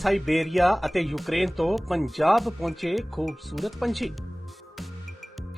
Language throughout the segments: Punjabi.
ਸਾਈਬੇਰੀਆ ਅਤੇ ਯੂਕਰੇਨ ਤੋਂ ਪੰਜਾਬ ਪਹੁੰਚੇ ਖੂਬਸੂਰਤ ਪੰਛੀ।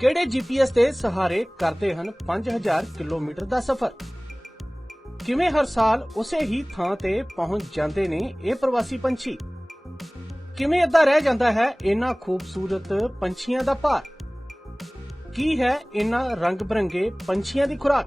ਕਿਹੜੇ ਜੀਪੀਐਸ ਦੇ ਸਹਾਰੇ ਕਰਦੇ ਹਨ 5000 ਕਿਲੋਮੀਟਰ ਦਾ ਸਫ਼ਰ? ਕਿਵੇਂ ਹਰ ਸਾਲ ਉਸੇ ਹੀ ਥਾਂ ਤੇ ਪਹੁੰਚ ਜਾਂਦੇ ਨੇ ਇਹ ਪ੍ਰਵਾਸੀ ਪੰਛੀ? ਕਿਵੇਂ ਅੱਧਾ ਰਹਿ ਜਾਂਦਾ ਹੈ ਇਹਨਾਂ ਖੂਬਸੂਰਤ ਪੰਛੀਆਂ ਦਾ ਭਾਰ? ਕੀ ਹੈ ਇਹਨਾਂ ਰੰਗ ਬਰੰਗੇ ਪੰਛੀਆਂ ਦੀ ਖੁਰਾਕ?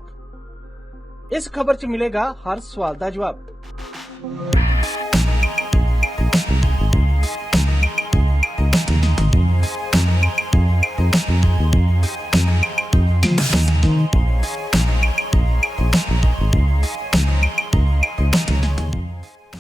ਇਸ ਖਬਰ 'ਚ ਮਿਲੇਗਾ ਹਰ ਸਵਾਲ ਦਾ ਜਵਾਬ।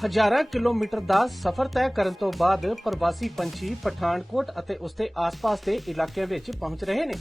ਹਜ਼ਾਰਾਂ ਕਿਲੋਮੀਟਰ ਦਾ ਸਫ਼ਰ ਤੈਅ ਕਰਨ ਤੋਂ ਬਾਅਦ ਪ੍ਰਵਾਸੀ ਪੰਛੀ ਪਠਾਨਕੋਟ ਅਤੇ ਉਸਦੇ ਆਸ-ਪਾਸ ਦੇ ਇਲਾਕਿਆਂ ਵਿੱਚ ਪਹੁੰਚ ਰਹੇ ਨੇ।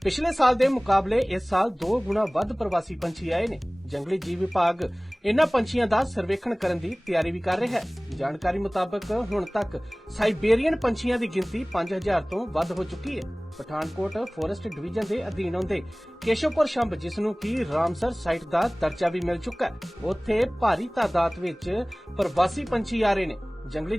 ਪਿਛਲੇ ਸਾਲ ਦੇ ਮੁਕਾਬਲੇ ਇਸ ਸਾਲ 2 ਗੁਣਾ ਵੱਧ ਪ੍ਰਵਾਸੀ ਪੰਛੀ ਆਏ ਨੇ। ਜੰਗਲੀ ਜੀਵ ਵਿਭਾਗ ਇਹਨਾਂ ਪੰਛੀਆਂ ਦਾ ਸਰਵੇਖਣ ਕਰਨ ਦੀ ਤਿਆਰੀ ਵੀ ਕਰ ਰਿਹਾ ਹੈ। ਜਾਣਕਾਰੀ ਮੁਤਾਬਕ ਹੁਣ ਤੱਕ ਸਾਈਬੇਰੀਅਨ ਪੰਛੀਆਂ ਦੀ ਗਿਣਤੀ 5000 ਤੋਂ ਵੱਧ ਹੋ ਚੁੱਕੀ ਹੈ। ਪਠਾਨਕੋਟ ਫੋਰੈਸਟ ਡਿਵੀਜ਼ਨ ਦੇ ਅਧੀਨ ਆਉਂਦੇ ਕੇਸ਼ਵਪੁਰ ਸ਼ੰਭ, ਜਿਸ ਨੂੰ ਕਿ ਰਾਮਸਰ ਸਾਈਟ ਦਾ ਦਰਜਾ ਵੀ ਮਿਲ ਚੁੱਕਾ ਹੈ। ਉੱਥੇ ਭਾਰੀ ਤਾਦਾਦ ਵਿੱਚ ਪ੍ਰਵਾਸੀ ਪੰਛੀ ਆ ਰਹੇ ਨੇ। ਜੰਗਲੀ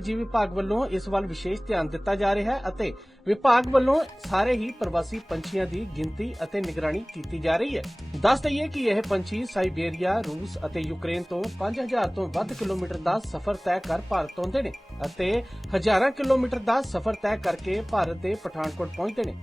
ਜੀਵ ਵਿਭਾਗ ਵੱਲੋਂ ਇਸ ਵੱਲ ਵਿਸ਼ੇਸ਼ ਧਿਆਨ ਦਿੱਤਾ ਜਾ ਰਿਹਾ ਹੈ ਅਤੇ ਵਿਭਾਗ ਵੱਲੋਂ ਸਾਰੇ ਹੀ ਪ੍ਰਵਾਸੀ ਪੰਛੀਆਂ ਦੀ ਗਿਣਤੀ ਅਤੇ ਨਿਗਰਾਨੀ ਕੀਤੀ ਜਾ ਰਹੀ ਹੈ। ਦੱਸ ਦਈਏ ਕਿ ਇਹ ਪੰਛੀ ਸਾਈਬੇਰੀਆ ਰੂਸ ਅਤੇ ਯੂਕਰੇਨ ਤੋਂ 5000 ਤੋਂ ਵੱਧ ਕਿਲੋਮੀਟਰ ਦਾ ਸਫ਼ਰ ਤੈਅ ਕਰ ਭਾਰਤ ਆਉਂਦੇ ਨੇ ਅਤੇ ਹਜ਼ਾਰਾਂ ਕਿਲੋਮੀਟਰ ਦਾ ਸਫ਼ਰ ਤੈਅ ਕਰਕੇ ਭਾਰਤ ਦੇ ਪਠਾਨਕੋਟ ਪਹੁੰਚਦੇ ਨੇ।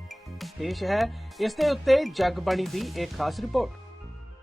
ਪੇਸ਼ ਹੈ ਇਸ ਦੇ ਉੱਤੇ ਜਗਬਾਣੀ ਦੀ ਇੱਕ ਖਾਸ ਰਿਪੋਰਟ।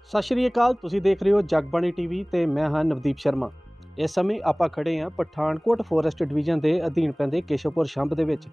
ਸਤਿ ਸ਼੍ਰੀ ਅਕਾਲ, ਤੁਸੀਂ ਦੇਖ ਰਹੇ ਹੋ ਜਗਬਾਣੀ ਟੀਵੀ ਤੇ ਮੈਂ ਹਾਂ ਨਵਦੀਪ ਸ਼ਰਮਾ। ਇਸ ਸਮੇਂ ਆਪਾਂ ਖੜੇ ਹਾਂ ਪਠਾਨਕੋਟ ਫੋਰੈਸਟ ਡਿਵੀਜ਼ਨ ਦੇ ਅਧੀਨ ਪੈਂਦੇ ਕੇਸ਼ਵਪੁਰ ਸ਼ੰਭ ਦੇ ਵਿੱਚ,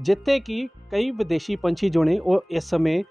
ਜਿੱਥੇ ਕਿ ਕਈ ਵਿਦੇਸ਼ੀ ਪੰਛੀ ਜੋ ਨੇ ਉਹ ਇਸ ਸਮੇਂ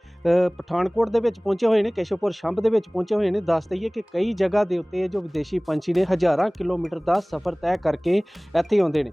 ਪਠਾਨਕੋਟ ਦੇ ਵਿੱਚ ਪਹੁੰਚੇ ਹੋਏ ਨੇ, ਕੇਸ਼ਵਪੁਰ ਸ਼ੰਭ ਦੇ ਵਿੱਚ ਪਹੁੰਚੇ ਹੋਏ ਨੇ। ਦੱਸ ਦਈਏ ਕਿ ਕਈ ਜਗ੍ਹਾ ਦੇ ਉੱਤੇ ਜੋ ਵਿਦੇਸ਼ੀ ਪੰਛੀ ਨੇ ਹਜ਼ਾਰਾਂ ਕਿਲੋਮੀਟਰ ਦਾ ਸਫ਼ਰ ਤੈਅ ਕਰਕੇ ਇੱਥੇ ਆਉਂਦੇ ਨੇ।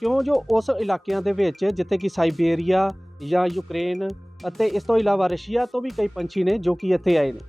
ਕਿਉਂ ਜੋ ਉਸ ਇਲਾਕਿਆਂ ਦੇ ਵਿੱਚ, ਜਿੱਥੇ ਕਿ ਸਾਈਬੇਰੀਆ ਜਾਂ ਯੂਕਰੇਨ ਅਤੇ ਇਸ ਤੋਂ ਇਲਾਵਾ ਰਸ਼ੀਆ ਤੋਂ ਵੀ ਕਈ ਪੰਛੀ ਨੇ ਜੋ ਕਿ ਇੱਥੇ ਆਏ ਨੇ।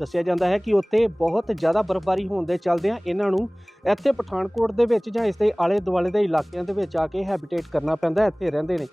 ਦੱਸਿਆ ਜਾਂਦਾ ਹੈ ਕਿ ਉੱਥੇ ਬਹੁਤ ਜ਼ਿਆਦਾ ਬਰਫ਼ਬਾਰੀ ਹੋਣ ਦੇ ਚੱਲਦਿਆਂ ਇਹਨਾਂ ਨੂੰ ਇੱਥੇ ਪਠਾਨਕੋਟ ਦੇ ਵਿੱਚ ਜਾਂ ਇਸ ਦੇ ਆਲੇ ਦੁਆਲੇ ਦੇ ਇਲਾਕਿਆਂ ਦੇ ਵਿੱਚ ਆ ਕੇ ਹੈਬਿਟੇਟ ਕਰਨਾ ਪੈਂਦਾ ਇੱਥੇ ਰਹਿੰਦੇ ਨੇ।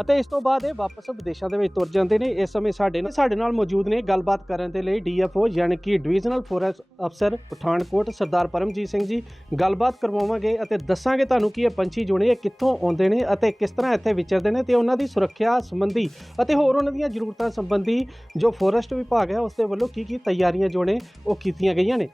ਅਤੇ ਇਸ ਤੋਂ ਬਾਅਦ ਇਹ ਵਾਪਸ ਵਿਦੇਸ਼ਾਂ ਦੇ ਵਿੱਚ ਤੁਰ ਜਾਂਦੇ ਨੇ। ਇਸ ਸਮੇਂ ਸਾਡੇ ਨਾਲ ਸਾਡੇ ਨਾਲ ਮੌਜੂਦ ਨੇ ਗੱਲਬਾਤ ਕਰਨ ਦੇ ਲਈ ਡੀਐਫਓ ਯਾਨੀ ਕਿ ਡਿਵੀਜ਼ਨਲ ਫੋਰੈਸਟ ਅਫਸਰ ਪਠਾਨਕੋਟ ਸਰਦਾਰ ਪਰਮਜੀਤ ਸਿੰਘ ਜੀ। ਗੱਲਬਾਤ ਕਰਵਾਵਾਂਗੇ ਅਤੇ ਦੱਸਾਂਗੇ ਤੁਹਾਨੂੰ ਕਿ ਇਹ ਪੰਛੀ ਜੋ ਨੇ ਇਹ ਕਿੱਥੋਂ ਆਉਂਦੇ ਨੇ ਅਤੇ ਕਿਸ ਤਰ੍ਹਾਂ ਇੱਥੇ ਵਿਚਰਦੇ ਨੇ ਤੇ ਉਹਨਾਂ ਦੀ ਸੁਰੱਖਿਆ ਸੰਬੰਧੀ ਅਤੇ ਹੋਰ ਉਹਨਾਂ ਦੀਆਂ ਜ਼ਰੂਰਤਾਂ ਸੰਬੰਧੀ ਜੋ ਫੋਰੈਸਟ ਵਿਭਾਗ ਹੈ, ਉਸ ਦੇ ਵੱਲੋਂ ਕੀ ਕੀ ਤਿਆਰੀਆਂ ਜੋ ਨੇ ਉਹ ਕੀਤੀਆਂ ਗਈਆਂ ਨੇ।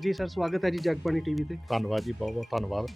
ਜੀ ਸਰ, ਸਵਾਗਤ ਹੈ ਜੀ ਜਗਬਾਣੀ ਟੀਵੀ ਤੇ। ਧੰਨਵਾਦ ਜੀ, ਬਹੁਤ ਬਹੁਤ ਧੰਨਵਾਦ।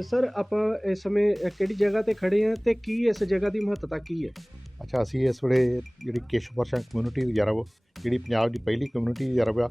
ਸਰ ਆਪਾਂ ਇਸ ਸਮੇਂ ਕਿਹੜੀ ਜਗ੍ਹਾ ਤੇ ਖੜੇ ਆ ਤੇ ਕੀ ਇਸ ਜਗ੍ਹਾ ਦੀ ਮਹੱਤਤਾ ਕੀ ਹੈ? ਅੱਛਾ ਅਸੀਂ ਇਸ ਵੇਲੇ ਜਿਹੜੀ ਕੇਸ਼ਵਪੁਰ ਸਿੰਘ ਕਮਿਊਨਿਟੀ ਰਿਜ਼ਰਵ ਜਿਹੜੀ ਪੰਜਾਬ ਦੀ ਪਹਿਲੀ ਕਮਿਊਨਿਟੀ ਰਿਜ਼ਰਵ ਆ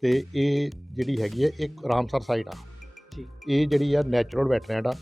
ਤੇ ਇਹ ਜਿਹੜੀ ਹੈਗੀ ਹੈ ਇੱਕ ਰਾਮਸਰ ਸਾਈਟ ਆ। ਜੀ। ਇਹ ਜਿਹੜੀ ਆ ਨੈਚੁਰਲ ਵੈਟਲੈਂਡ ਆ।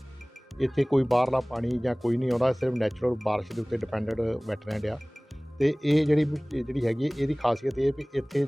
ਇੱਥੇ ਕੋਈ ਬਾਹਰਲਾ ਪਾਣੀ ਜਾਂ ਕੋਈ ਨਹੀਂ ਆਉਂਦਾ ਸਿਰਫ ਨੈਚੁਰਲ ਬਾਰਿਸ਼ ਦੇ ਉੱਤੇ ਡਿਪੈਂਡੈਂਟ ਵੈਟਲੈਂਡ ਆ। ਤੇ ਇਹ ਜਿਹੜੀ ਜਿਹੜੀ ਹੈਗੀ ਹੈ, ਇਹਦੀ ਖਾਸੀਅਤ ਇਹ ਵੀ ਇੱਥੇ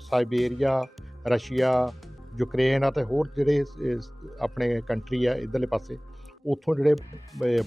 ਸਾਈਬੇਰੀਆ ਰਸ਼ੀਆ ਯੂਕਰੇਨ ਆ ਅਤੇ ਹੋਰ ਜਿਹੜੇ ਆਪਣੇ ਕੰਟਰੀ ਆ ਇਧਰਲੇ ਪਾਸੇ, ਉੱਥੋਂ ਜਿਹੜੇ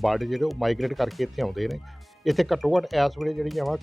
ਬਰਡ ਜਿਹੜੇ ਉਹ ਮਾਈਗ੍ਰੇਟ ਕਰਕੇ ਇੱਥੇ ਆਉਂਦੇ ਨੇ। ਇੱਥੇ ਘੱਟੋ ਘੱਟ ਇਸ ਵੇਲੇ ਜਿਹੜੀਆਂ ਵਾ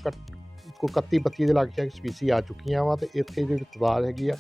ਕੋਈ 31 32 ਦੇ ਲਾਗੇ ਸਪੀਸੀ ਆ ਚੁੱਕੀਆਂ ਵਾ ਤੇ ਇੱਥੇ ਜਿਹੜੀ ਤਦਾਦ ਹੈਗੀ ਆ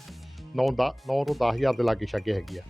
9 9 ਤੋਂ 10000 ਦੇ ਲਾਗੇ ਛਾਗੇ ਹੈਗੀ ਆ।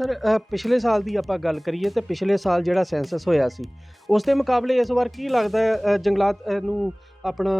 ਸਰ ਪਿਛਲੇ ਸਾਲ ਦੀ ਆਪਾਂ ਗੱਲ ਕਰੀਏ ਤੇ ਪਿਛਲੇ ਸਾਲ ਜਿਹੜਾ ਸੈਂਸਸ ਹੋਇਆ ਸੀ, ਉਸ ਦੇ ਮੁਕਾਬਲੇ ਇਸ ਵਾਰ ਕੀ ਲੱਗਦਾ ਹੈ? ਜੰਗਲਾਤ ਨੂੰ ਆਪਣਾ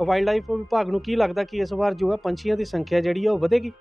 ਵਾਈਲਡ ਲਾਈਫ ਵਿਭਾਗ ਨੂੰ ਕੀ ਲੱਗਦਾ ਕਿ ਇਸ ਵਾਰ ਜੋ ਹੈ ਪੰਛੀਆਂ ਦੀ ਸੰਖਿਆ ਜਿਹੜੀ ਹੈ ਉਹ ਵਧੇਗੀ?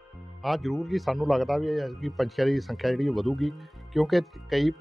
ਹਾਂ, ਜ਼ਰੂਰ ਜੀ, ਸਾਨੂੰ ਲੱਗਦਾ ਵੀ ਇਹ ਕਿ ਪੰਛੀਆਂ ਦੀ ਸੰਖਿਆ ਜਿਹੜੀ ਉਹ ਵਧੂਗੀ, ਕਿਉਂਕਿ ਕਈ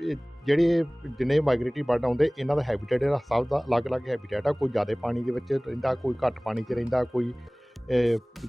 ਜਿਹੜੇ ਜਿੰਨੇ ਮਾਈਗ੍ਰੇਟਰੀ ਬਰਡ ਆਉਂਦੇ, ਇਹਨਾਂ ਦਾ ਹੈਬਿਟੇਟ ਇਹਦਾ ਸਭ ਦਾ ਅਲੱਗ-ਅਲੱਗ ਹੈਬਿਟੇਟ ਆ, ਕੋਈ ਜ਼ਿਆਦਾ ਪਾਣੀ ਦੇ ਵਿੱਚ ਰਹਿੰਦਾ, ਕੋਈ ਘੱਟ ਪਾਣੀ 'ਚ ਰਹਿੰਦਾ, ਕੋਈ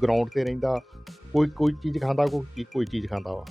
ਗਰਾਊਂਡ ਤੇ ਰਹਿੰਦਾ, ਕੋਈ ਕੋਈ ਚੀਜ਼ ਖਾਂਦਾ, ਕੋਈ ਕੋਈ ਚੀਜ਼ ਖਾਂਦਾ ਵਾ।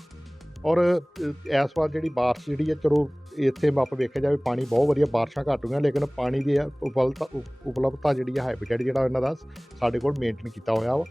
ਔਰ ਇਸ ਵਾਰ ਜਿਹੜੀ ਬਾਰਿਸ਼ ਜਿਹੜੀ ਹੈ, ਚਲੋ ਇੱਥੇ ਮਾਪ ਵੇਖਿਆ ਜਾਵੇ ਪਾਣੀ ਬਹੁਤ ਵਧੀਆ ਬਾਰਿਸ਼ਾਂ ਘੱਟ ਹੋਈਆਂ, ਲੇਕਿਨ ਪਾਣੀ ਦੀ ਉਪਲਬਧਤਾ ਉਪਲਬਧਤਾ ਜਿਹੜੀ ਆ ਹੈਬਿਟੇਟ ਜਿਹੜਾ ਇਹਨਾਂ ਦਾ ਸਾਡੇ ਕੋਲ ਮੇਨਟੇਨ ਕੀਤਾ ਹੋਇਆ ਵਾ।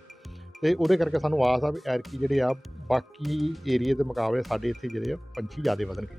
ਤੇ ਉਹਦੇ ਕਰਕੇ ਸਾਨੂੰ ਆਸ ਆ ਵੀ ਐਰਕੀ ਜਿਹੜੇ ਆ ਬਾਕੀ ਏਰੀਆ ਦੇ ਮੁਕਾਬਲੇ ਸਾਡੇ ਇੱਥੇ ਜਿਹੜੇ ਆ ਪੰਛੀ ਜ਼ਿਆਦਾ ਵਧਣਗੇ।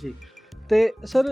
ਜੀ। ਤੇ ਸਰ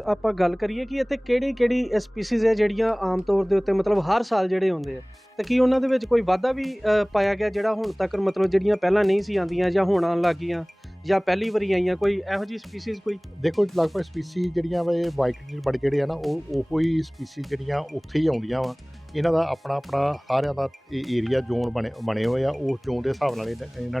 ਆਪਾਂ ਗੱਲ ਕਰੀਏ ਕਿ ਇੱਥੇ ਕਿਹੜੀ ਕਿਹੜੀ ਸਪੀਸੀਜ਼ ਹੈ ਜਿਹੜੀਆਂ ਆਮ ਤੌਰ ਦੇ ਉੱਤੇ ਮਤਲਬ ਹਰ ਸਾਲ ਜਿਹੜੇ ਆਉਂਦੇ ਆ? ਤੇ ਕੀ ਉਹਨਾਂ ਦੇ ਵਿੱਚ ਕੋਈ ਵਾਧਾ ਵੀ ਪਾਇਆ ਗਿਆ ਜਿਹੜਾ ਹੁਣ ਤੱਕ ਮਤਲਬ ਜਿਹੜੀਆਂ ਪਹਿਲਾਂ ਨਹੀਂ ਸੀ ਆਉਂਦੀਆਂ ਜਾਂ ਹੁਣ ਆਉਣ ਲੱਗੀਆਂ ਜਾਂ ਪਹਿਲੀ ਵਾਰੀ ਆਈਆਂ? ਕੋਈ ਇਹੋ ਜਿਹੀ ਸਪੀਸੀਜ਼ ਕੋਈ? ਦੇਖੋ, ਲਗਭਗ ਸਪੀਸੀ ਜਿਹੜੀਆਂ ਵਾ ਇਹ ਵਾਈਟ ਬੜ ਜਿਹੜੇ ਆ ਨਾ, ਉਹ ਉਹੋ ਹੀ ਸਪੀਸੀ ਜਿਹੜੀਆਂ ਉੱਥੇ ਹੀ ਆਉਂਦੀਆਂ ਵਾ। ਇਹਨਾਂ ਦਾ ਆਪਣਾ ਆਪਣਾ ਸਾਰਿਆਂ ਦਾ ਏਰੀਆ ਜ਼ੋਨ ਬਣੇ ਬਣੇ ਹੋਏ ਆ। ਉਸ ਜ਼ੋਨ ਦੇ ਹਿਸਾਬ ਨਾਲ ਇਹਨਾਂ ਇਹਨਾਂ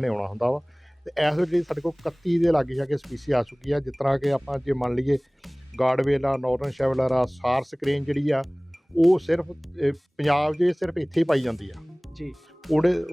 ਨੇ ਆਉਣਾ ਹੁੰਦਾ ਵਾ। ਤੇ ਇਸ ਵੇਲੇ ਸਾਡੇ ਕੋਲ 31 ਦੇ ਲਾਗੇ ਜਾ ਕੇ ਸਪੀਸੀ ਆ ਚੁੱਕੀ ਆ ਜਿਸ ਤਰ੍ਹਾਂ ਕਿ ਆਪਾਂ ਜੇ ਮੰਨ ਲਈਏ ਗਾਰਡਵੇਲ ਸ਼ੈਵਲਰ ਆ ਸਾਰਸ ਕਰੇਨ ਜਿਹੜੀ ਆ ਉਹ ਸਿਰਫ ਪੰਜਾਬ 'ਚ ਸਿਰਫ ਇੱਥੇ ਹੀ ਪਾਈ ਜਾਂਦੀ ਆ। ਜੀ। ਉਹਦੇ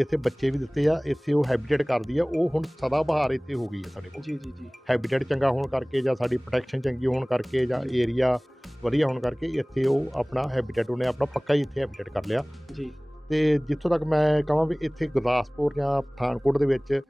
ਇੱਥੇ ਬੱਚੇ ਵੀ ਦਿੱਤੇ ਆ ਇੱਥੇ ਉਹ ਹੈਬਿਟੇਟ ਕਰਦੀ ਆ ਉਹ ਹੁਣ ਸਦਾ ਬਹਾਰ ਇੱਥੇ ਹੋ ਗਈ ਆ ਸਾਡੇ ਕੋਲ। ਜੀ ਜੀ ਜੀ। ਹੈਬਿਟੇਟ ਚੰਗਾ ਹੋਣ ਕਰਕੇ ਜਾਂ ਸਾਡੀ ਪ੍ਰੋਟੈਕਸ਼ਨ ਚੰਗੀ ਹੋਣ ਕਰਕੇ ਜਾਂ ਜੀ। ਏਰੀਆ ਵਧੀਆ ਹੋਣ ਕਰਕੇ ਇੱਥੇ ਉਹ ਆਪਣਾ ਹੈਬਿਟੇਟ ਉਹਨੇ ਆਪਣਾ ਪੱਕਾ ਹੀ ਇੱਥੇ ਹੈਬਿਟੇਟ ਕਰ ਲਿਆ। ਜੀ। ਤੇ ਜਿੱਥੋਂ ਤੱਕ ਮੈਂ ਕਹਾਂ ਵੀ ਇੱਥੇ ਗੁਰਦਾਸਪੁਰ ਜਾਂ ਪਠਾਨਕੋਟ ਦੇ ਵਿੱਚ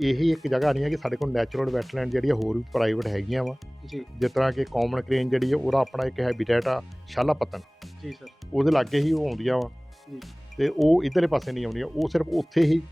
ਇਹੀ ਇੱਕ ਜਗ੍ਹਾ ਨਹੀਂ ਹੈ ਕਿ ਸਾਡੇ ਕੋਲ ਨੈਚੁਰਲ ਵੈਟਲੈਂਡ ਜਿਹੜੀ ਹੋਰ ਵੀ ਪ੍ਰਾਈਵੇਟ ਹੈਗੀਆਂ ਵਾ। ਜੀ। ਜਿਸ ਤਰ੍ਹਾਂ ਕਿ ਕਾਮਨ ਕ੍ਰੇਨ ਜਿਹੜੀ ਆ ਉਹਦਾ ਆਪਣਾ ਇੱਕ ਹੈਬਿਟੇਟ ਆ ਸ਼ਾਲਾ ਪੱਤਨ ਜੀ ਸਰ। ਉਹਦੇ ਲਾਗੇ ਹੀ ਉਹ ਆਉਂਦੀਆਂ ਵਾ। ਜੀ। ਤੇ ਉਹ ਇਧਰਲੇ ਪਾਸੇ ਨਹੀਂ ਆਉਂਦੀਆਂ ਉਹ ਸਿਰਫ ਉੱਥੇ ਹੀ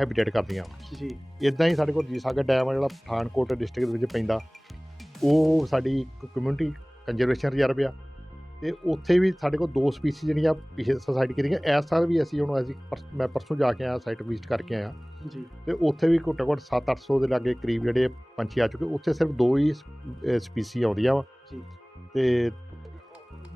ਹੈਬਿਟੇਟ ਕਰਦੀਆਂ ਵਾ। ਜੀ। ਇਦਾਂ ਹੀ ਸਾਡੇ ਕੋਲ ਜੀ ਸਾਗਰ ਡੈਮ ਆ ਜਿਹੜਾ ਪਠਾਨਕੋਟ ਡਿਸਟ੍ਰਿਕਟ ਦੇ ਵਿੱਚ ਪੈਂਦਾ। ਉਹ ਸਾਡੀ ਕਮਿਊਨਿਟੀ ਕੰਜ਼ਰਵੇਸ਼ਨ ਰਿਜ਼ਰਵ ਆ। ਤੇ ਉੱਥੇ ਵੀ ਸਾਡੇ ਕੋਲ ਦੋ ਸਪੀਸੀਜ਼ ਜਿਹੜੀਆਂ ਪਿਛੇ ਸੁਸਾਇਟੀ ਕਰੀਆਂ। ਇਸ ਸਾਲ ਵੀ ਅਸੀਂ ਹੁਣ ਅਸੀਂ ਮੈਂ ਪਰਸੋਂ ਜਾ ਕੇ ਆਇਆ ਸਾਈਟ ਵਿਜ਼ਿਟ ਕਰਕੇ ਆਇਆ। ਜੀ। ਤੇ ਉੱਥੇ ਵੀ ਘੱਟੋ ਘੱਟ 7-800 ਦੇ ਲਾਗੇ ਕਰੀਬ ਜਿਹੜੇ ਪੰਛੀ ਆ ਚੁੱਕੇ। ਉੱਥੇ ਸਿਰਫ ਦੋ ਹੀ ਸਪੀਸੀ ਆਉਂਦੀਆਂ ਵਾ। ਜੀ। ਤੇ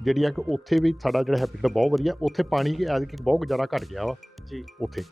ਜਿਹੜੀਆਂ ਕਿ ਉੱਥੇ ਵੀ ਸਾਡਾ ਜਿਹੜਾ ਹੈਬਿਟੇਟ ਬਹੁਤ ਵਧੀਆ ਉੱਥੇ ਪਾਣੀ ਐਤਕੀ ਬਹੁਤ ਜ਼ਿਆਦਾ ਘਟ ਗਿਆ ਵਾ। ਜੀ। ਉੱਥੇ।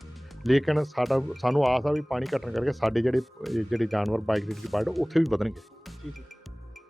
ਲੇਕਿਨ ਸਾਡਾ ਸਾਨੂੰ ਆਸ ਆ ਵੀ ਪਾਣੀ ਘਟਣ ਕਰਕੇ ਸਾਡੇ ਜਿਹੜੇ ਜਿਹੜੇ ਜਾਨਵਰ ਮਾਈਗ੍ਰੇਟਰੀ ਬਰਡ ਉੱਥੇ ਵੀ ਵਧਣਗੇ। ਜੀ ਜੀ।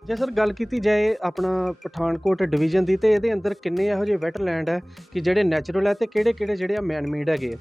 ਜੇ ਸਰ ਗੱਲ ਕੀਤੀ ਜਾਏ ਆਪਣਾ ਪਠਾਨਕੋਟ ਡਿਵੀਜ਼ਨ ਦੀ ਤੇ ਇਹਦੇ ਅੰਦਰ ਕਿੰਨੇ ਇਹੋ ਜਿਹੇ ਵੈਟਲੈਂਡ ਹੈ ਕਿ ਜਿਹੜੇ ਨੈਚੁਰਲ ਹੈ ਤੇ ਕਿਹੜੇ ਕਿਹੜੇ ਜਿਹੜੇ ਆ ਮੈਨ ਮੇਡ ਹੈਗੇ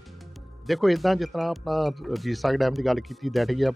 ਦੇਖੋ ਇਦਾਂ ਜਿਸ ਤਰ੍ਹਾਂ ਆਪਣਾ ਰਜੀਤ ਸਾਗਰ ਡੈਮ ਦੀ ਗੱਲ ਕੀਤੀ ਦੈਟ ਹੀ ਆ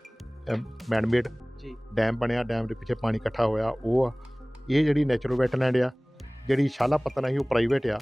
ਮੈਨਮੇਡ ਜੀ। ਡੈਮ ਬਣਿਆ ਡੈਮ ਦੇ ਪਿੱਛੇ ਪਾਣੀ ਇਕੱਠਾ ਹੋਇਆ ਉਹ ਆ। ਇਹ ਜਿਹੜੀ ਨੈਚੁਰਲ ਵੈਟਲੈਂਡ ਆ ਜਿਹੜੀ ਸ਼ਾਲਾ ਪਤਨ ਹੈ ਉਹ ਪ੍ਰਾਈਵੇਟ ਆ।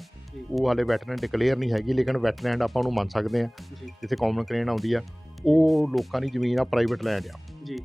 ਉਹ ਹਾਲੇ ਵੈਟਲੈਂਡ ਡਿਕਲੇਅਰ ਨਹੀਂ ਹੈਗੀ ਲੇਕਿਨ ਵੈਟਲੈਂਡ ਆਪਾਂ ਉਹਨੂੰ ਮੰਨ ਸਕਦੇ ਆ। ਜਿੱਥੇ ਕਾਮਨ ਕ੍ਰੇਨ ਆਉਂਦੀ ਆ ਉਹ ਲੋਕਾਂ ਦੀ ਜ਼ਮੀਨ ਆ ਪ੍ਰਾਈਵੇਟ ਲੈਂਡ ਆ। ਜੀ।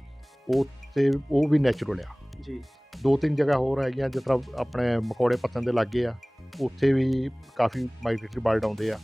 ਤੇ ਉਹ ਵੀ ਨੈਚੁਰਲ ਆ। ਜੀ। ਦੋ ਤਿੰਨ ਜਗ੍ਹਾ ਹੋਰ ਹੈਗੀਆਂ ਜਿਸ ਤਰ੍ਹਾਂ ਆਪਣੇ ਮਕੌੜੇ ਪੱਤਨ ਦੇ ਲਾਗੇ ਆ ਉੱਥੇ ਵੀ ਕਾਫੀ ਮਾਈਗ੍ਰੇਟਰੀ ਬਰਡ ਆਉਂਦੇ ਆ।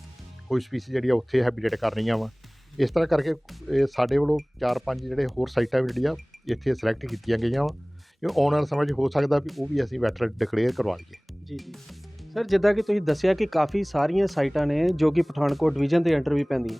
ਕੋਈ ਸਪੀਸੀ ਜਿਹੜੀ ਆ ਉੱਥੇ ਹੈਬਿਟੇਟ ਕਰ ਰਹੀਆਂ ਵਾ। ਇਸ ਤਰ੍ਹਾਂ ਕਰਕੇ ਇਹ ਸਾਡੇ ਵੱਲੋਂ ਚਾਰ ਪੰਜ ਜਿਹੜੇ ਹੋਰ ਸਾਈਟਾਂ ਵੀ ਜਿਹੜੀਆਂ ਇੱਥੇ ਸਿਲੈਕਟ ਕੀਤੀਆਂ ਗਈਆਂ ਵਾ। ਇਹ ਆਉਣ ਵਾਲੇ ਸਮੇਂ 'ਚ ਹੋ ਸਕਦਾ ਵੀ ਉਹ ਵੀ ਅਸੀਂ ਵੈਟਰ ਡਿਕਲੇਅਰ ਕਰਵਾ ਲਈਏ। ਜੀ ਜੀ। ਸਰ ਜਿੱਦਾਂ ਕਿ ਤੁਸੀਂ ਦੱਸਿਆ ਕਿ ਕਾਫੀ ਸਾਰੀਆਂ ਸਾਈਟਾਂ ਨੇ ਜੋ ਕਿ ਪਠਾਨਕੋਟ ਡਿਵੀਜ਼ਨ ਦੇ ਅੰਡਰ ਵੀ ਪੈਂਦੀਆਂ।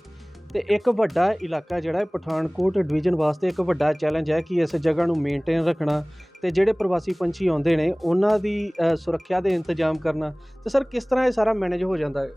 ਤੇ ਇੱਕ ਵੱਡਾ ਇਲਾਕਾ ਜਿਹੜਾ ਹੈ ਪਠਾਨਕੋਟ ਡਿਵੀਜ਼ਨ ਵਾਸਤੇ ਇੱਕ ਵੱਡਾ ਚੈਲੰਜ ਹੈ ਕਿ ਇਸ ਜਗ੍ਹਾ ਨੂੰ ਮੇਨਟੇਨ ਰੱਖਣਾ ਤੇ ਜਿਹੜੇ ਪ੍ਰਵਾਸੀ ਪੰਛੀ ਆਉਂਦੇ ਨੇ ਉਹਨਾਂ ਦੀ ਸੁਰੱਖਿਆ ਦੇ ਇੰਤਜ਼ਾਮ ਕਰਨਾ। ਤੇ ਸਰ ਕਿਸ ਤਰ੍ਹਾਂ ਇਹ ਸਾਰਾ ਮੈਨੇਜ ਹੋ ਜਾਂਦਾ ਹੈ?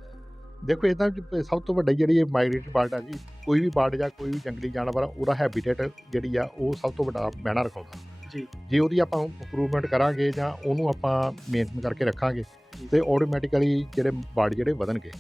ਦੇਖੋ ਇਦਾਂ ਸਭ ਤੋਂ ਵੱਡੀ ਜਿਹੜੀ ਇਹ ਮਾਈਗ੍ਰੇਟਰੀ ਬਰਡ ਆ ਜੀ ਕੋਈ ਵੀ ਬਰਡ ਜਾਂ ਕੋਈ ਵੀ ਜੰਗਲੀ ਜਾਨਵਰ ਉਹਦਾ ਹੈਬਿਟੇਟ ਜਿਹੜੀ ਆ ਉਹ ਸਭ ਤੋਂ ਵੱਡਾ ਮੈਣਾ ਰਖਾਉਂਦਾ। ਜੀ। ਜੇ ਉਹਦੀ ਆਪਾਂ ਇੰਪਰੂਵਮੈਂਟ ਕਰਾਂਗੇ ਜਾਂ ਉਹਨੂੰ ਆਪਾਂ ਮੇਨਟੇਨ ਕਰਕੇ ਰੱਖਾਂਗੇ। ਤੇ ਆਟੋਮੈਟਿਕਲੀ ਜਿਹੜੇ ਬਰਡ ਜਿਹੜੇ ਵਧਣਗੇ।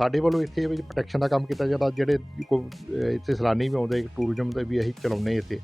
ਸਾਡੇ ਵੱਲੋਂ ਇੱਥੇ ਵਿੱਚ ਪ੍ਰੋਟੈਕਸ਼ਨ ਦਾ ਕੰਮ ਕੀਤਾ ਜਾਂਦਾ ਜਿਹੜੇ ਕੋਈ ਇੱਥੇ ਸੈਲਾਨੀ ਵੀ ਆਉਂਦੇ ਟੂਰਿਜ਼ਮ ਤੇ ਵੀ ਅਸੀਂ ਚਲਾਉਂਦੇ ਇੱਥੇ।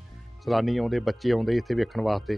ਸੈਲਾਨੀ ਆਉਂਦੇ ਬੱਚੇ ਆਉਂਦੇ ਇੱਥੇ ਵੇਖਣ ਵਾਸਤੇ।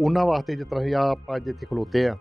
ਉਹਨਾਂ ਵਾਸਤੇ ਜਿਸ ਤਰ੍ਹਾਂ ਆਹ ਆਪਾਂ ਅੱਜ ਇੱਥੇ ਖਲੋਤੇ ਆ।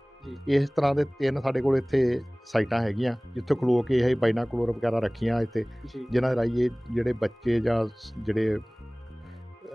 ਇਸ ਤਰ੍ਹਾਂ ਦੇ ਤਿੰਨ ਸਾਡੇ ਕੋਲ ਇੱਥੇ ਸਾਈਟਾਂ ਹੈਗੀਆਂ ਜਿੱਥੇ ਖਲੋ ਕੇ ਇਹ ਬਾਈਨਾਕੂਲਰ ਵਗੈਰਾ ਰੱਖੀਆਂ ਇੱਥੇ। ਜਿਨ੍ਹਾਂ ਰਾਹੀਂ ਇਹ ਜਿਹੜੇ ਬੱਚੇ ਜਾਂ ਜਿਹੜੇ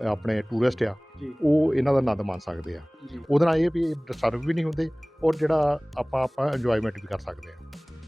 ਆਪਣੇ ਟੂਰਿਸਟ ਆ ਉਹ ਇਹਨਾਂ ਦਾ ਆਨੰਦ ਮਾਣ ਸਕਦੇ ਆ। ਉਹਦੇ ਨਾਲ ਇਹ ਵੀ ਡਿਸਟਰਬ ਵੀ ਨਹੀਂ ਹੁੰਦੇ ਔਰ ਜਿਹੜਾ ਆਪਾਂ ਆਪਾਂ ਇੰਜੋਇਮੈਂਟ ਵੀ ਕਰ ਸਕਦੇ ਆ।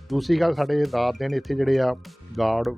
ਦੂਸਰੀ ਗੱਲ ਸਾਡੇ ਰਾਤ ਦਿਨ ਇੱਥੇ ਜਿਹੜੇ ਆ ਗਾਰਡ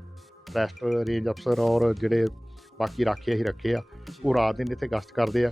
ਫਰੈਸਟ ਰੇਂਜ ਅਫਸਰ ਔਰ ਜਿਹੜੇ ਬਾਕੀ ਰਾਖੇ ਅਸੀਂ ਰੱਖੇ ਆ ਉਹ ਰਾਤ ਦਿਨ ਇੱਥੇ ਗਸ਼ਤ ਕਰਦੇ ਆ।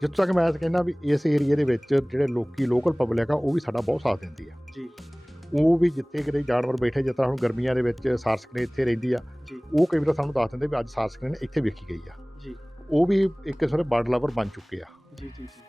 ਜਿੱਥੋਂ ਤੱਕ ਮੈਂ ਕਹਿੰਦਾ ਵੀ ਇਸ ਏਰੀਆ ਦੇ ਵਿੱਚ ਜਿਹੜੇ ਲੋਕੀ ਲੋਕਲ ਪਬਲਿਕ ਆ ਉਹ ਵੀ ਸਾਡਾ ਬਹੁਤ ਸਾਥ ਦਿੰਦੀ ਆ। ਜੀ। ਉਹ ਵੀ ਜਿੱਥੇ ਕਿਤੇ ਜਾਨਵਰ ਬੈਠੇ ਤਰ੍ਹਾਂ ਹੁਣ ਗਰਮੀਆਂ ਦੇ ਵਿੱਚ ਸਾਰਸਕ ਨੇ ਇੱਥੇ ਰਹਿੰਦੀ ਆ। ਉਹ ਕਈ ਵਾਰ ਸਾਨੂੰ ਦੱਸ ਦਿੰਦੇ ਵੀ ਅੱਜ ਸਾਰਸਕ ਨੇ ਇੱਥੇ ਵੇਖੀ ਗਈ ਆ। ਜੀ। ਉਹ ਵੀ ਇੱਕ ਕਿਸਮ ਦੇ ਬਰਡ ਲਵਰ ਬਣ ਚੁੱਕੇ ਆ। ਜੀ ਜੀ ਜੀ।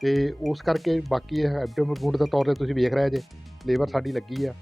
ਤੇ ਉਸ ਕਰਕੇ ਬਾਕੀ ਇਹ ਹੈਬਿਟੇਟ ਦੇ ਤੌਰ ਤੇ ਤੁਸੀਂ ਵੇਖ ਰਹੇ ਜੇ ਲੇਬਰ ਸਾਡੀ ਲੱਗੀ ਆ।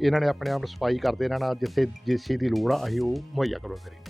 ਇਹਨਾਂ ਨੇ ਆਪਣੇ ਆਪ ਨੂੰ ਸਫ਼ਾਈ ਕਰਦੇ ਰਹਿਣਾ ਜਿੱਥੇ ਜਿਸ ਦੀ ਲੋੜ ਆ ਅਸੀਂ ਉਹ ਮੁਹੱਈਆ ਕਰਵਾਉਂਦੇ ਰਹਿੰਦੇ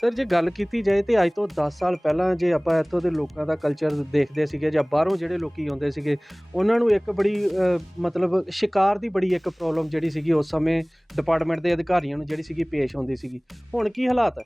ਸਰ ਜੇ ਗੱਲ ਕੀਤੀ ਜਾਏ ਤੇ ਅੱਜ ਤੋਂ 10 ਸਾਲ ਪਹਿਲਾਂ ਜੇ ਆਪਾਂ ਇੱਥੋਂ ਦੇ ਲੋਕਾਂ ਦਾ ਕਲਚਰ ਦੇਖਦੇ ਸੀਗੇ ਜਾਂ ਬਾਹਰੋਂ ਜਿਹੜੇ ਲੋਕੀ ਆਉਂਦੇ ਸੀਗੇ ਉਹਨਾਂ ਨੂੰ ਇੱਕ ਬੜੀ ਮਤਲਬ ਸ਼ਿਕਾਰ ਦੀ ਬੜੀ ਇੱਕ ਪ੍ਰੋਬਲਮ ਜਿਹੜੀ ਸੀਗੀ ਉਸ ਸਮੇਂ ਡਿਪਾਰਟਮੈਂਟ ਦੇ ਅਧਿਕਾਰੀਆਂ ਨੂੰ ਜਿਹੜੀ ਸੀਗੀ ਪੇਸ਼ ਆਉਂਦੀ ਸੀਗੀ। ਹੁਣ ਕੀ ਹਾਲਾਤ ਹੈ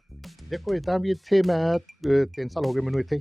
ਦੇਖੋ ਇਦਾਂ ਵੀ ਇੱਥੇ ਮੈਂ 3 ਸਾਲ ਹੋ ਗਏ ਮੈਨੂੰ ਇੱਥੇ।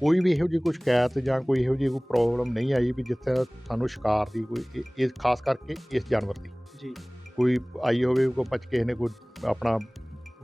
ਕੋਈ ਵੀ ਇਹੋ ਜਿਹੀ ਕੋਈ ਸ਼ਿਕਾਇਤ ਜਾਂ ਕੋਈ ਇਹੋ ਜਿਹੀ ਕੋਈ ਪ੍ਰੋਬਲਮ ਨਹੀਂ ਆਈ ਵੀ ਜਿੱਥੇ ਸਾਨੂੰ ਸ਼ਿਕਾਰ ਦੀ ਕੋਈ ਇਹ- ਇਹ ਖਾਸ ਕਰਕੇ ਇਸ ਜਾਨਵਰ ਦੀ। ਜੀ। ਕੋਈ ਆਈ ਹੋਵੇ ਕੋਈ ਬਚ ਕਿਸੇ ਨੇ ਕੋਈ ਆਪਣਾ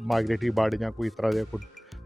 ਮਾਈਗ੍ਰੇਟਰੀ ਬਰਡ ਜਾਂ ਕੋਈ ਇਸ ਤਰ੍ਹਾਂ ਦਾ ਕੋਈ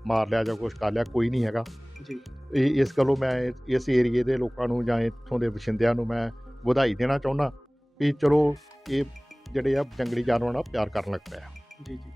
ਮਾਰ ਲਿਆ ਜਾਂ ਕੁਛ ਕਰ ਲਿਆ ਕੋਈ ਨਹੀਂ ਹੈਗਾ। ਜੀ। ਇਹ ਇਸ ਗੱਲੋਂ ਮੈਂ ਇਸ ਏਰੀਏ ਦੇ ਲੋਕਾਂ ਨੂੰ ਜਾਂ ਇੱਥੋਂ ਦੇ ਵਸਿੰਦਿਆਂ ਨੂੰ ਮੈਂ ਵਧਾਈ ਦੇਣਾ ਚਾਹੁੰਦਾ ਵੀ ਚਲੋ ਇਹ ਜਿਹੜੇ ਆ ਜੰਗਲੀ ਜਾਨਵਰਾਂ ਨਾਲ ਪਿਆਰ ਕਰਨ ਲੱਗ ਪਿਆ। ਜੀ ਜੀ।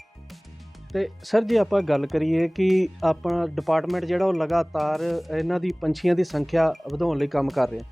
ਤੇ ਸਰ ਜੇ ਆਪਾਂ ਗੱਲ ਕਰੀਏ ਕਿ ਆਪਣਾ ਡਿਪਾਰਟਮੈਂਟ ਜਿਹੜਾ ਉਹ ਲਗਾਤਾਰ ਇਹਨਾਂ ਦੀ ਪੰਛੀਆਂ ਦੀ ਸੰਖਿਆ ਵਧਾਉਣ ਲਈ ਕੰਮ ਕਰ ਰਿਹਾ।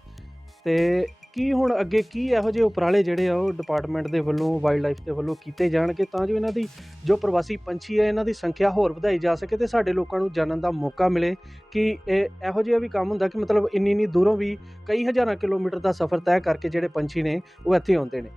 ਤੇ ਕੀ ਹੁਣ ਅੱਗੇ ਕੀ ਇਹੋ ਜਿਹੇ ਉਪਰਾਲੇ ਜਿਹੜੇ ਆ ਉਹ ਡਿਪਾਰਟਮੈਂਟ ਦੇ ਵੱਲੋਂ ਵਾਈਲਡ ਲਾਈਫ ਦੇ ਵੱਲੋਂ ਕੀਤੇ ਜਾਣਗੇ ਤਾਂ ਜੋ ਇਹਨਾਂ ਦੀ ਜੋ ਪ੍ਰਵਾਸੀ ਪੰਛੀ ਹੈ ਇਹਨਾਂ ਦੀ ਸੰਖਿਆ ਹੋਰ ਵਧਾਈ ਜਾ ਸਕੇ ਤੇ ਸਾਡੇ ਲੋਕਾਂ ਨੂੰ ਜਾਣਨ ਦਾ ਮੌਕਾ ਮਿਲੇ ਕਿ ਇਹ ਇਹੋ ਜਿਹਾ ਵੀ ਕੰਮ ਹੁੰਦਾ ਕਿ ਮਤਲਬ ਇੰਨੀ ਇੰਨੀ ਦੂਰੋਂ ਵੀ ਕਈ ਹਜ਼ਾਰਾਂ ਕਿਲੋਮੀਟਰ ਦਾ ਸਫ਼ਰ ਤੈਅ ਕਰਕੇ ਜਿਹੜੇ ਪੰਛੀ ਨੇ ਉਹ ਇੱਥੇ ਆਉਂਦੇ ਨੇ।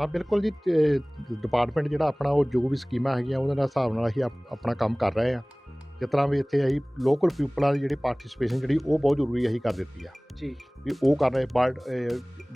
ਹਾਂ ਬਿਲਕੁਲ ਜੀ ਡਿਪਾਰਟਮੈਂਟ ਜਿਹੜਾ ਆਪਣਾ ਉਹ ਜੋ ਵੀ ਸਕੀਮਾਂ ਹੈਗੀਆਂ ਉਹਦੇ ਨਾਲ ਹਿਸਾਬ ਨਾਲ ਅਸੀਂ ਆਪ- ਆਪਣਾ ਕੰਮ ਕਰ ਰਹੇ ਆ ਜਿਸ ਤਰ੍ਹਾਂ ਵੀ ਇੱਥੇ ਅਸੀਂ ਲੋਕਲ ਪੀਪਲਾਂ ਦੀ ਜਿਹੜੀ ਪਾਰਟਿਸਿਪੇਸ਼ਨ ਜਿਹੜੀ ਉਹ ਬਹੁਤ ਜ਼ਰੂਰੀ ਅਸੀਂ ਕਰ ਦਿੱਤੀ ਆ। ਜੀ। ਵੀ ਉਹ ਕਰ ਰਹੇ ਬਰਡ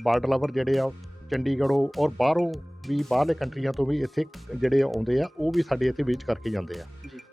ਬਰਡ ਲਵਰ ਜਿਹੜੇ ਆ ਚੰਡੀਗੜ੍ਹੋਂ ਔਰ ਬਾਹਰੋਂ ਵੀ ਬਾਹਰਲੇ ਕੰਟਰੀਆਂ ਤੋਂ ਵੀ ਇੱਥੇ ਜਿਹੜੇ ਆਉਂਦੇ ਆ ਉਹ ਵੀ ਸਾਡੇ ਇੱਥੇ ਵਿਜ਼ਿਟ ਕਰਕੇ ਜਾਂਦੇ ਆ।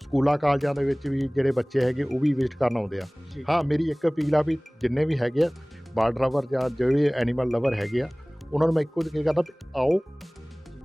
ਸਕੂਲਾਂ ਕਾਲਜਾਂ ਦੇ ਵਿੱਚ ਵੀ ਜਿਹੜੇ ਬੱਚੇ ਹੈਗੇ ਉਹ ਵੀ ਵਿਜ਼ਿਟ ਕਰਨ ਆਉਂਦੇ ਆ। ਹਾਂ ਮੇਰੀ ਇੱਕ ਅਪੀਲ ਆ ਵੀ ਜਿੰਨੇ ਵੀ ਹੈਗੇ ਆ ਬਰਡ ਲਵਰ ਜਾਂ ਜਿਹੜੇ ਐਨੀਮਲ ਲਵਰ ਹੈਗੇ ਆ ਉਹਨਾਂ ਨੂੰ ਮੈਂ ਇੱਕੋ ਜਿਹੀ ਕਰਦਾ ਵੀ ਆਓ,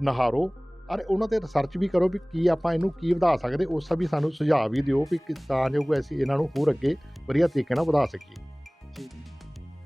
ਨਹਾਰੋ। ਅਰੇ ਉਹਨਾਂ ਤੇ ਰਿਸਰਚ ਵੀ ਕਰੋ ਵੀ ਕੀ ਆਪਾਂ ਇਹਨੂੰ ਕੀ ਵਧਾ ਸਕਦੇ, ਉਸ ਸਭ ਵੀ ਸਾਨੂੰ ਸੁਝਾਅ ਵੀ ਦਿਓ ਵੀ ਤਾਂ ਜੋ ਕੋਈ ਅਸੀਂ ਇਹਨਾਂ ਨੂੰ ਹੋਰ ਅੱਗੇ ਵਧੀਆ ਤਰੀਕੇ ਨਾਲ ਵਧਾ ਸਕੀਏ। ਜੀ।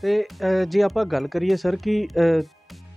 ਤੇ ਜੇ ਆਪਾਂ ਗੱਲ ਕਰੀਏ ਸਰ ਕਿ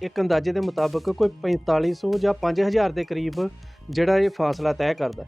ਇੱਕ ਅੰਦਾਜ਼ੇ ਦੇ ਮੁਤਾਬਕ ਕੋਈ 4500 ਜਾਂ 5000 ਦੇ ਕਰੀਬ ਜਿਹੜਾ ਇਹ ਫਾਸਲਾ ਤੈਅ ਕਰਦਾ,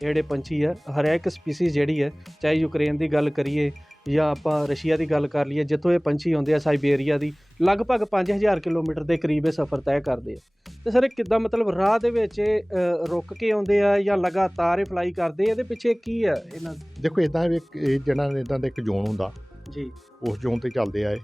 ਜਿਹੜੇ ਪੰਛੀ ਆ ਹਰ ਇੱਕ ਸਪੀਸੀਜ਼ ਜਿਹੜੀ ਹੈ ਚਾਹੇ ਯੂਕਰੇਨ ਦੀ ਗੱਲ ਕਰੀਏ ਜਾਂ ਆਪਾਂ ਰਸ਼ੀਆ ਦੀ ਗੱਲ ਕਰ ਲਈਏ ਜਿੱਥੋਂ ਇਹ ਪੰਛੀ ਆਉਂਦੇ ਆ ਸਾਈਬੇਰੀਆ ਦੀ ਲਗਭਗ 5000 ਕਿਲੋਮੀਟਰ ਦੇ ਕਰੀਬ ਇਹ ਸਫ਼ਰ ਤੈਅ ਕਰਦੇ ਆ। ਤੇ ਸਰ ਇਹ ਕਿੱਦਾਂ ਮਤਲਬ ਰਾਹ ਦੇ ਵਿੱਚ ਇਹ, ਰੁਕ ਕੇ ਆਉਂਦੇ ਆ ਜਾਂ ਲਗਾਤਾਰ ਇਹ ਫਲਾਈ ਕਰਦੇ ਇਹਦੇ ਪਿੱਛੇ ਕੀ ਆ ਇਹਨਾਂ ਦੇਖੋ ਇਦਾਂ ਵੀ ਇੱਕ ਇਹ ਜਿਹੜਾ ਇਦਾਂ ਦਾ ਇੱਕ ਜ਼ੋਨ ਹੁੰਦਾ ਜੀ। ਉਸ ਜ਼ੋਨ ਤੇ ਚੱਲਦੇ ਆ ਇਹ।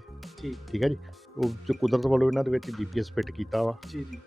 ਜੀ। ਠੀਕ ਹੈ ਜੀ? ਉਹ ਜੋ ਕੁਦਰਤ ਵੱਲੋਂ ਇਹਨਾਂ ਦੇ ਵਿੱਚ ਜੀਪੀਐਸ ਫਿੱਟ ਕੀਤਾ ਵਾ। ਜੀ ਜੀ।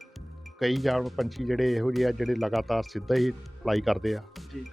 ਕਈ ਜਾਨ ਪੰਛੀ ਜਿਹੜੇ ਇਹੋ ਜਿਹੇ ਆ ਜਿਹੜੇ ਲਗਾਤਾਰ ਸਿੱਧਾ ਹੀ ਫਲਾਈ ਕਰਦੇ ਆ।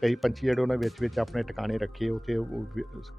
ਕਈ ਪੰਛੀ ਜਿਹੜੇ ਉਹਨਾਂ ਵਿੱਚ ਵਿੱਚ ਆਪਣੇ ਟਿਕਾਣੇ ਰੱਖੇ ਉੱਥੇ ਉਹ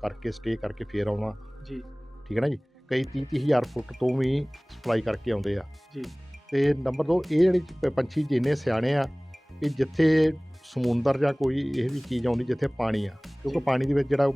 ਕਰਕੇ ਸਟੇ ਕਰਕੇ ਫੇਰ ਆਉਣਾ। ਜੀ। ਠੀਕ ਹੈ ਨਾ ਜੀ? ਕਈ 30 ਤੀਹ ਹਜ਼ਾਰ ਫੁੱਟ ਤੋਂ ਵੀ ਫਲਾਈ ਕਰਕੇ ਆਉਂਦੇ ਆ। ਜੀ। ਤੇ ਨੰਬਰ 2 ਇਹ ਜਿਹੜੇ ਪੰਛੀ ਜਿੰਨੇ ਸਿਆਣੇ ਆ ਕਿ ਜਿੱਥੇ ਸਮੁੰਦਰ ਜਾਂ ਕੋਈ ਇਹ ਵੀ ਚੀਜ਼ ਆਉਂਦੀ ਜਿੱਥੇ ਪਾਣੀ ਆ। ਕਿਉਂਕਿ। ਪਾਣੀ ਦੇ ਵਿੱਚ ਜਿਹੜਾ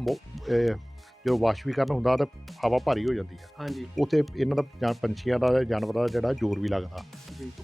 ਜਦੋਂ ਵਾਸ਼ ਵੀ ਕਰਨ ਹੁੰਦਾ ਤਾਂ ਹਵਾ ਭਾਰੀ ਹੋ ਜਾਂਦੀ ਹੈ ਹਾਂਜੀ। ਉੱਥੇ ਇਹਨਾਂ ਦਾ ਪੰਛੀਆਂ ਦਾ ਜਾਨਵਰਾਂ ਦਾ ਜਿਹੜਾ ਜ਼ੋਰ ਵੀ ਲੱਗਦਾ।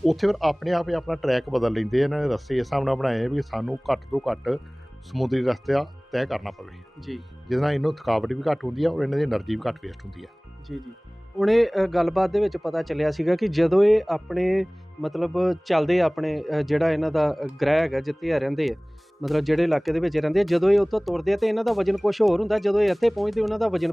ਉੱਥੇ ਫਿਰ ਆਪਣੇ ਆਪ ਹੀ ਆਪਣਾ ਟਰੈਕ ਬਦਲ ਲੈਂਦੇ ਇਹਨਾਂ ਨੇ ਰਸਤੇ ਇਸ ਹਿਸਾਬ ਨਾਲ ਬਣਾਏ ਵੀ ਸਾਨੂੰ ਘੱਟ ਤੋਂ ਘੱਟ ਸਮੁੰਦਰੀ ਰਸਤਾ ਤੈਅ ਕਰਨਾ ਪਵੇ। ਜੀ। ਜਿਹਦੇ ਨਾਲ ਇਹਨੂੰ ਥਕਾਵਟ ਵੀ ਘੱਟ ਹੁੰਦੀ ਹੈ ਔਰ ਇਹਨਾਂ ਦੀ એનર્ਜੀ ਵੀ ਘੱਟ ਵੇਸਟ ਹੁੰਦੀ ਹੈ ਜੀ ਜੀ। ਹੁਣ ਇਹ ਗੱਲਬਾਤ ਦੇ ਵਿੱਚ ਪਤਾ ਚੱਲਿਆ ਸੀਗਾ ਕਿ ਜਦੋਂ ਇਹ ਆਪਣੇ ਮਤਲਬ ਚੱਲਦੇ ਆਪਣੇ ਜਿਹੜਾ ਇਹਨਾਂ ਦਾ ਗ੍ਰਹਿ ਹੈਗਾ ਜਿੱਥੇ ਆ ਰਹਿੰਦੇ ਆ ਮਤਲਬ ਜਿਹੜੇ ਇਲਾਕੇ ਦੇ ਵਿੱਚ ਰਹਿੰਦੇ ਜਦੋਂ ਇਹ ਉੱਥੋਂ ਤੁਰਦੇ ਆ ਤੇ ਇਹਨਾਂ ਦਾ ਵਜਨ ਕੁਝ ਹੋਰ ਹੁੰਦਾ ਜਦੋਂ ਇਹ ਇੱਥੇ ਪਹੁੰਚਦੇ ਉਹਨਾਂ ਦਾ ਵਜਨ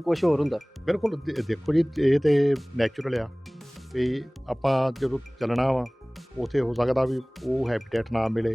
ਕੁਝ ਹੋਰ ਹੁੰਦਾ। ਬਿਲਕੁਲ ਦੇਖੋ ਜੀ ਇਹ ਤੇ ਨੈਚੁਰਲ ਆ ਵੀ ਆਪਾਂ ਜਦੋਂ ਚੱਲਣਾ ਵਾ ਉਥੇ ਹੋ ਸਕਦਾ ਵੀ ਉਹ ਹੈਬੀਟੇਟ ਨਾ ਮਿਲੇ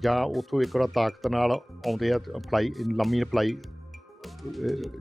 ਜਾਂ ਉਥੋਂ ਇੱਕ ਵਾਰ ਤਾਕਤ ਨਾਲ ਆਉਂਦੇ ਆ ਫਲਾਈ ਲੰਮੀ ਅਪਲਾਈ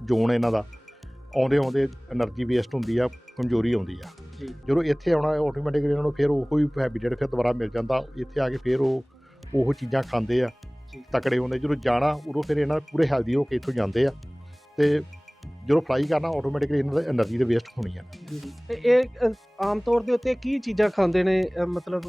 ਜ਼ੋਨ ਇਹਨਾਂ ਦਾ ਆਉਂਦੇ ਆਉਂਦੇ એનર્ਜੀ ਵੇਸਟ ਹੁੰਦੀ ਆ ਕਮਜ਼ੋਰੀ ਆਉਂਦੀ ਆ। ਜਦੋਂ ਇੱਥੇ ਆਉਣਾ ਆਟੋਮੈਟਿਕਲੀ ਇਹਨਾਂ ਨੂੰ ਫਿਰ ਉਹੋ ਹੀ ਹੈਬੀਟੇਟ ਫਿਰ ਦੁਬਾਰਾ ਮਿਲ ਜਾਂਦਾ ਇੱਥੇ ਆ ਕੇ ਫਿਰ ਉਹ ਉਹ ਚੀਜ਼ਾਂ ਖਾਂਦੇ ਆ। ਤਕੜੇ ਹੁੰਦੇ ਜਦੋਂ ਜਾਣਾ ਉਦੋਂ ਫਿਰ ਇਹਨਾਂ ਪੂਰੇ ਹੈਲਦੀ ਹੋ ਕੇ ਇੱਥੋਂ ਜਾਂਦੇ ਆ। ਤੇ ਜਦੋਂ ਫਰਾਈ ਕਰਨਾ ਆਟੋਮੈਟਿਕਲੀ ਇਹਨਾਂ ਦਾ એનર્ਜੀ ਦੇ ਵੇਸਟ ਹੋਣੀ ਆ। ਤੇ ਇਹ ਆਮ ਤੌਰ ਦੇ ਉੱਤੇ ਕੀ ਚੀਜ਼ਾਂ ਖਾਂਦੇ ਨੇ ਮਤਲਬ?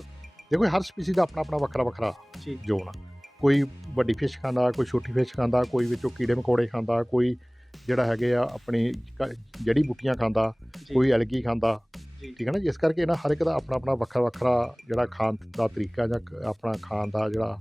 ਦੇਖੋ ਹਰ ਸਪੀਸੀ ਦਾ ਆਪਣਾ ਆਪਣਾ ਵੱਖਰਾ ਵੱਖਰਾ ਜੋਨ ਆ। ਕੋਈ ਵੱਡੀ ਫਿਸ਼ ਖਾਂਦਾ ਕੋਈ ਛੋਟੀ ਫਿਸ਼ ਖਾਂਦਾ ਕੋਈ ਵਿੱਚੋਂ ਕੀੜੇ ਮਕੌੜੇ ਖਾਂਦਾ ਕੋਈ ਜਿਹੜਾ ਹੈਗੇ ਆ ਆਪਣੀ ਜੜੀ ਬੂਟੀਆਂ ਖਾਂਦਾ ਕੋਈ ਐਲਗੀ ਖਾਂਦਾ। ਠੀਕ ਹੈ ਨਾ? ਜਿਸ ਕਰਕੇ ਇਹਨਾਂ ਹਰ ਇੱਕ ਦਾ ਆਪਣਾ ਆਪਣਾ ਵੱਖਰਾ ਵੱਖਰਾ ਜਿਹੜਾ ਖਾਣ ਦਾ ਤਰੀਕਾ ਜਾਂ ਆਪਣਾ ਖਾਣ ਦਾ ਜਿਹੜਾ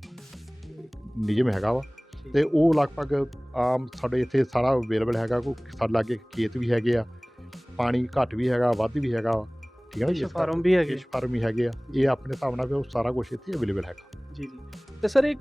ਨਿਯਮ ਹੈਗਾ ਵਾ। ਜੀ। ਤੇ ਉਹ ਲਗਭਗ ਆਮ ਸਾਡੇ ਇੱਥੇ ਸਾਰਾ ਅਵੇਲੇਬਲ ਹੈਗਾ ਕੋਈ ਸਾਡੇ ਲਾਗੇ ਖੇਤ ਵੀ ਹੈਗੇ ਆ ਪਾਣੀ ਘੱਟ ਵੀ ਹੈਗਾ ਵੱਧ ਵੀ ਹੈਗਾ ਠੀਕ ਹੈ ਨਾ ਜਿਸ ਫਾਰਮ ਵੀ ਹੈਗੇ। ਫਾਰਮ ਵੀ ਹੈਗੇ ਆ। ਇਹ ਆਪਣੇ ਹਿਸਾਬ ਨਾਲ ਵੀ ਉਹ ਸਾਰਾ ਕੁਝ ਇੱਥੇ ਅਵੇਲੇਬਲ ਹੈਗਾ। ਜੀ ਜੀ। ਤੇ ਸਰ ਇਹ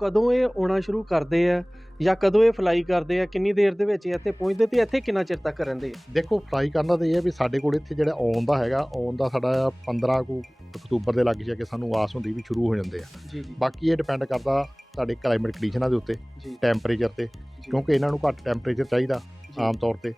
ਕਦੋਂ ਇਹ ਆਉਣਾ ਸ਼ੁਰੂ ਕਰਦੇ ਆ? ਜਾਂ ਕਦੋਂ ਇਹ ਫਲਾਈ ਕਰਦੇ ਆ ਕਿੰਨੀ ਦੇਰ ਦੇ ਵਿੱਚ ਇਹ ਇੱਥੇ ਪਹੁੰਚਦੇ ਤੇ ਇੱਥੇ ਕਿੰਨਾ ਚਿਰ ਤੱਕ ਰਹਿੰਦੇ ਆ? ਦੇਖੋ ਫਲਾਈ ਕਰਨ ਤਾਂ ਇਹ ਹੈ ਵੀ ਸਾਡੇ ਕੋਲ ਇੱਥੇ ਜਿਹੜਾ ਆਉਣ ਦਾ ਹੈਗਾ ਆਉਣ ਦਾ ਸਾਡਾ 15 ਕੁ ਅਕਤੂਬਰ ਦੇ ਲੱਗ ਜਾ ਕੇ ਸਾਨੂੰ ਆਸ ਹੁੰਦੀ ਵੀ ਸ਼ੁਰੂ ਹੋ ਜਾਂਦੇ ਆ। ਬਾਕੀ ਇਹ ਡਿਪੈਂਡ ਕਰਦਾ ਤੁਹਾਡੇ ਕਲਾਈਮੇਟ ਕੰਡੀਸ਼ਨਾਂ ਦੇ ਉੱਤੇ ਟੈਂਪਰੇਚਰ ਤੇ ਕਿਉਂਕਿ ਇਹਨਾਂ ਨੂੰ ਘੱਟ ਟੈਂਪਰੇਚਰ ਚਾਹੀਦਾ ਆਮ ਤੌਰ ਤੇ।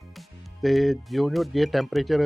ਤੇ ਜਿਉਂ ਜਿਉਂ ਜੇ ਟੈਂਪਰੇਚਰ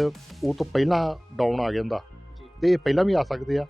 ਉਹ ਤੋਂ ਪਹਿਲਾਂ ਡਾਊਨ ਆ ਜਾਂਦਾ ਤੇ ਇਹ ਪਹਿਲਾਂ ਵੀ ਆ ਸਕਦੇ ਆ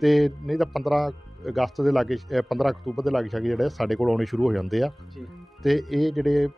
ਤੇ ਨਹੀਂ ਤਾਂ 15 ਅਗਸਤ ਦੇ ਲਾਗੇ ਅਹ 15 ਅਕਤੂਬਰ ਦੇ ਲਾਗੇ ਛਾਗੇ ਜਿਹੜੇ ਸਾਡੇ ਕੋਲ ਆਉਣੇ ਸ਼ੁਰੂ ਹੋ ਜਾਂਦੇ ਆ। ਜੀ। ਤੇ ਇਹ ਜਿਹੜੇ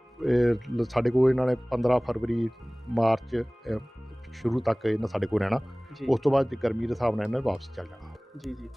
ਸਾਡੇ ਕੋਲ ਇਹਨਾਂ ਨੇ 15 ਫਰਵਰੀ ਮਾਰਚ ਸ਼ੁਰੂ ਤੱਕ ਇਹਨਾਂ ਸਾਡੇ ਕੋਲ ਰਹਿਣਾ। ਉਸ ਤੋਂ ਬਾਅਦ ਗਰਮੀ ਦੇ ਹਿਸਾਬ ਨਾਲ ਇਹਨਾਂ ਨੇ ਵਾਪਸ ਚੱਲ ਜਾਣਾ। ਜੀ ਜੀ।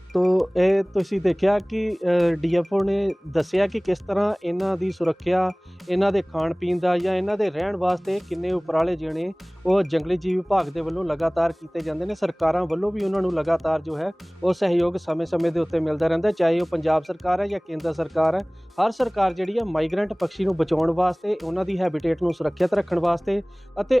ਤੋ ਇਹ ਤੁਸੀਂ ਦੇਖਿਆ ਕਿ ਡੀਐਫਓ ਨੇ ਦੱਸਿਆ ਕਿ ਕਿਸ ਤਰ੍ਹਾਂ ਇਹਨਾਂ ਦੀ ਸੁਰੱਖਿਆ, ਇਹਨਾਂ ਦੇ ਖਾਣ ਪੀਣ ਦਾ ਜਾਂ ਇਹਨਾਂ ਦੇ ਰਹਿਣ ਵਾਸਤੇ ਕਿੰਨੇ ਉਪਰਾਲੇ ਜਿਹੜੇ ਉਹ ਜੰਗਲੀ ਜੀਵ ਵਿਭਾਗ ਦੇ ਵੱਲੋਂ ਲਗਾਤਾਰ ਕੀਤੇ ਜਾਂਦੇ ਨੇ, ਸਰਕਾਰਾਂ ਵੱਲੋਂ ਵੀ ਉਹਨਾਂ ਨੂੰ ਲਗਾਤਾਰ ਜੋ ਹੈ ਉਹ ਸਹਿਯੋਗ ਸਮੇਂ-ਸਮੇਂ ਦੇ ਉੱਤੇ ਮਿਲਦਾ ਰਹਿੰਦਾ ਚਾਹੇ ਉਹ ਪੰਜਾਬ ਸਰਕਾਰ ਹੈ ਜਾਂ ਕੇਂਦਰ ਸਰਕਾਰ ਹੈ, ਹਰ ਸਰਕਾਰ ਜਿਹੜੀ ਹੈ ਮਾਈਗ੍ਰੈਂਟ ਪੰਛੀ ਨੂੰ ਬਚਾਉਣ ਵਾਸਤੇ, ਉਹਨਾਂ ਦੀ ਹੈਬਿਟੇਟ ਨੂੰ ਸੁਰੱਖਿਅਤ ਰੱਖਣ ਵਾਸਤੇ ਅਤੇ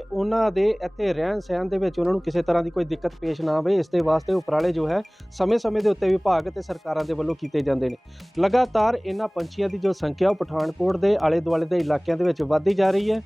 ਉਹਨਾਂ ਦੇ ਇੱਥੇ ਰਹਿਣ ਸਹਿਣ ਦੇ ਵਿੱਚ ਉਹਨਾਂ ਨੂੰ ਕਿਸੇ ਤਰ੍ਹਾਂ ਦੀ ਕੋਈ ਦਿੱਕਤ ਪੇਸ਼ ਨਾ ਆਵੇ, ਇਸ ਦੇ ਵਾਸਤੇ ਉਪਰਾਲੇ ਜੋ ਹੈ ਸਮੇਂ-ਸਮੇਂ ਦੇ ਉੱਤੇ ਵਿਭਾਗ ਤੇ ਸਰਕਾਰਾਂ ਦੇ ਵੱਲੋਂ ਕੀਤੇ ਜਾਂਦੇ ਨੇ। ਲਗਾਤਾਰ ਇਹਨਾਂ ਪੰਛੀਆਂ ਦੀ ਜੋ ਸੰਖਿਆ ਉਹ ਪਠਾਨਕੋਟ ਦੇ ਆਲੇ-ਦੁਆਲੇ ਦੇ ਇਲਾਕਿਆਂ ਦੇ ਵਿੱਚ ਵਧਦੀ ਜਾ ਰਹੀ ਹੈ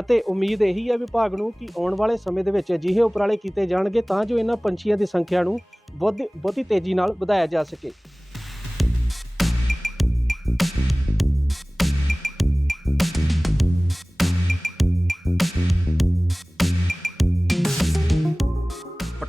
ਅਤੇ ਉਮੀਦ ਇਹੀ ਹੈ ਵਿਭਾਗ ਨੂੰ ਕਿ ਆਉਣ ਵਾਲੇ ਸਮੇਂ ਦੇ ਵਿੱਚ ਅਜਿਹੇ ਉਪਰਾਲੇ ਕੀਤੇ ਜਾਣਗੇ ਤਾਂ ਜੋ ਇਹਨਾਂ ਪੰਛੀਆਂ ਦੀ ਸੰਖਿਆ ਨੂੰ ਬਹੁਤ ਬਹੁਤੀ ਤੇਜ਼ੀ ਨਾਲ ਵਧਾਇਆ ਜਾ ਸਕੇ।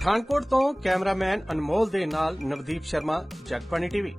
ਪਠਾਨਕੋਟ ਤੋਂ ਕੈਮਰਾਮੈਨ ਅਨਮੋਲ ਦੇ ਨਾਲ ਨਵਦੀਪ ਸ਼ਰਮਾ ਜਗਬਾਣੀ ਟੀਵੀ।